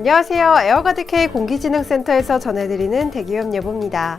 안녕하세요. 에어가드K 공기진흥센터에서 전해드리는 대기업 예보입니다.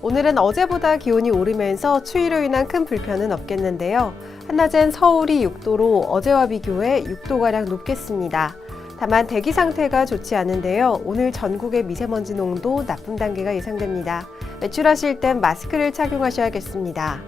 오늘은 어제보다 기온이 오르면서 추위로 인한 큰 불편은 없겠는데요. 한낮엔 서울이 6도로 어제와 비교해 6도가량 높겠습니다. 다만 대기 상태가 좋지 않은데요. 오늘 전국의 미세먼지 농도 나쁨 단계가 예상됩니다. 외출하실 땐 마스크를 착용하셔야겠습니다.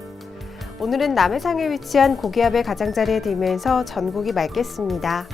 오늘은 남해상에 위치한 고기압의 가장자리에 들면서 전국이 맑겠습니다.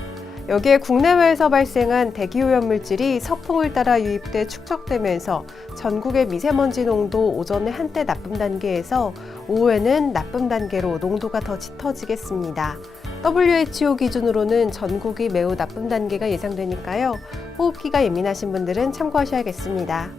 여기에 국내외에서 발생한 대기오염 물질이 서풍을 따라 유입돼 축적되면서 전국의 미세먼지 농도 오전에 한때 나쁨 단계에서 오후에는 나쁨 단계로 농도가 더 짙어지겠습니다. WHO 기준으로는 전국이 매우 나쁨 단계가 예상되니까요. 호흡기가 예민하신 분들은 참고하셔야겠습니다.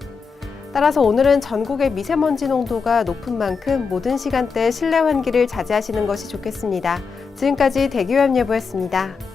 따라서 오늘은 전국의 미세먼지 농도가 높은 만큼 모든 시간대 실내 환기를 자제하시는 것이 좋겠습니다. 지금까지 대기오염 예보였습니다.